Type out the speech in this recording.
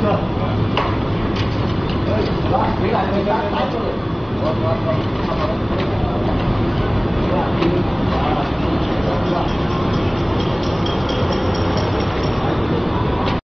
走，来，回来，回，来，来，来，